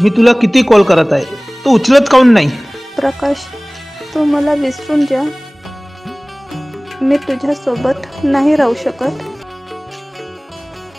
मी तुला किती कॉल करत आहे? तू उचलत काऊन नाही? प्रकाश तू मला विसरून जा. मी तुझ्यासोबत नाही राहू शकत.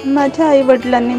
माझ्या आई वडिलांनी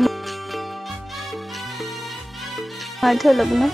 माझं लग्न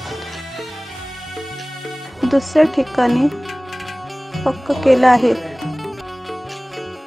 दुसऱ्या ठिकाणी पक्क केलं आहे.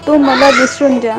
तू मला विसरून जा.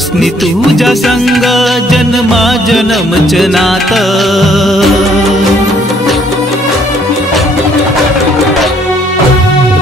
रोसनी तुझ्या संग जन्मा जन्मच नात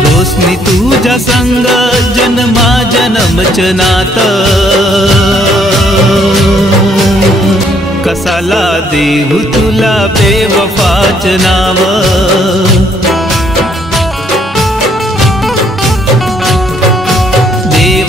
रोसनी तुझ्या संग जन्मा जन्मच नात कसाला देऊ तुला बेवफाच नाव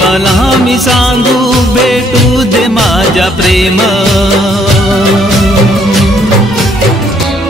देवाला मी सांगू भेटू दे माझ्या प्रेम.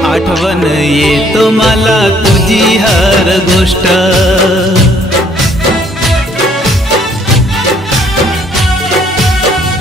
आठवण येतो मला तुझी हर गोष्ट.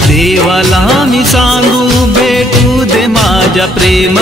देवाला मी सांगू भेटू दे माझ्या प्रेम.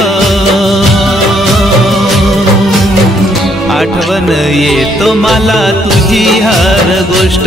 आठवण येतो मला तुझी हर गोष्ट.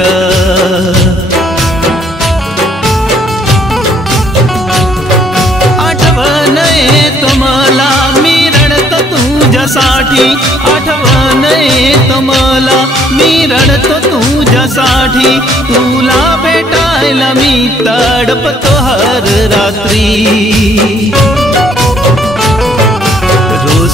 आठवण येतो मला मी रडतो तुझ्यासाठी. आठवण येतो मला मी रडतो तुझ्यासाठी. तुला भेटायला मी तडपतो हर रात्री.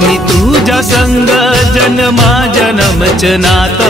मी तुझ्या संग जन्मा जन्मच नात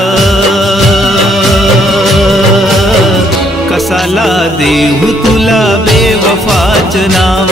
कसाला देऊ तुला बेवफाच नाव.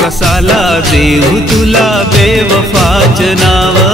कसाला देऊ तुला बेवफाच नाव.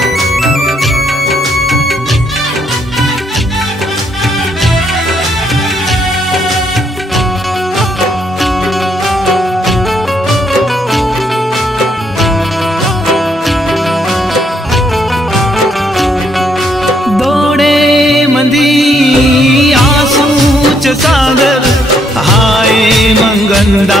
வந்தா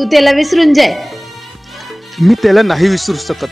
तू त्याला विसरून जाय. मी त्याला नाही विसरू शकत.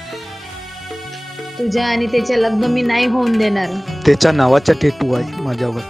तुझ्या आणि त्याच्या लग्न मी नाही होऊन देणार. त्याच्या नावाचा टेटू आहे माझ्यावर.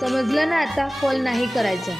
समजलं ना आता? कॉल नाही करायचा.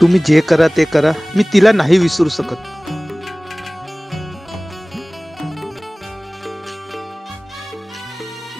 तुम्ही जे करा ते करा. मी तिला नाही विसरू शकत.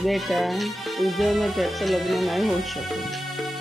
बेटा तुझं ना त्याचं लग्न नाही होऊ शकत.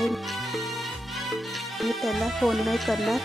आई मी त्याला फोन नाही करणार.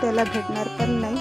त्याला भेटणार पण नाही.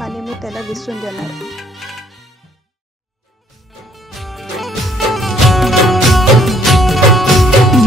आणि मी त्याला विसरून जाणार.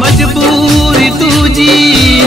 मजबूरी तुझी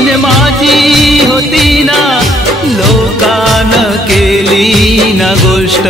रे माझी होती ना. लोकान केली ना गोष्ट.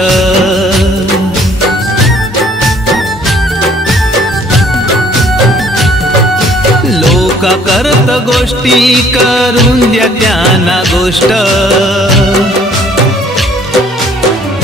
गोष्टी करून द्या त्यांना गोष्ट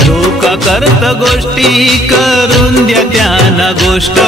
लोक करत गोष्टी करून द्या त्यांना गोष्ट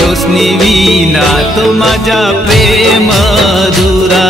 रोशनी विना तो माझ्या प्रेम दुरा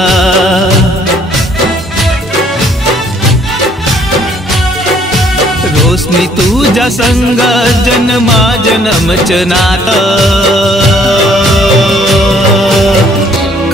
रोशनी तुझ्या संग जन्मा जन्मच नात.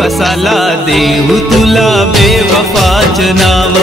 कसाला देऊ तुला बेवफाच नाव?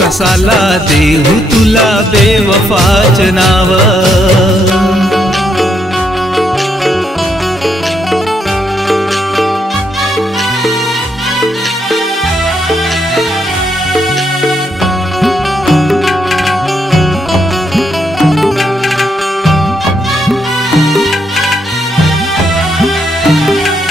कसाला देऊ तुला बेवफाच नाव?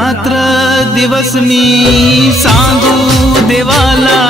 रात्र दिवस मी सांगू देवाला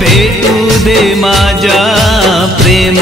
भेटू दे माझ्या प्रेम.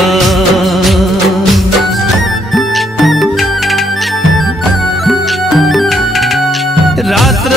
रात्र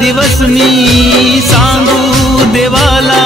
दिवस मी सांगू देवाला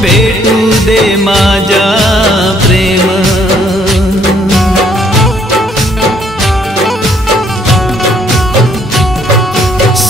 भेटू दे माझ्या प्रेम.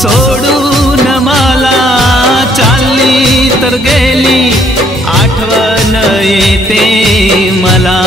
सोडून मला चालली तर गेली. आठवण येते मला.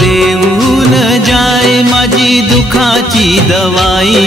देऊन जाय माझी दुखाची दवाई.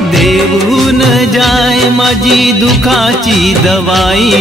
देऊन जाय माझी दुखाची दवाई.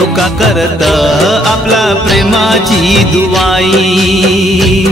लोका करत आपला प्रेमाची दुवाई?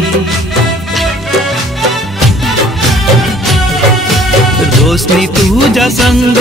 रोशनी तुझ्या संग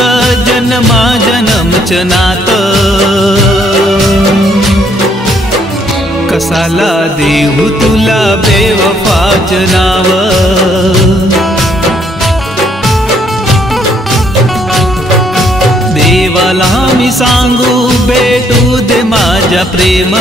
जन्मा जन्मच नात. कसाला देऊ तुला बेवफाच नाव? देवाला मी सांगू तुझ्या प्रेम.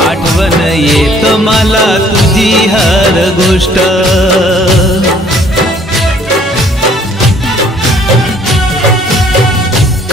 आठवण येत मला तुझी हर गोष्ट.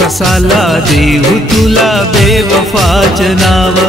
कसाला देऊ तुला बेवफाच नाव?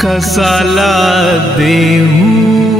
कसाला देऊ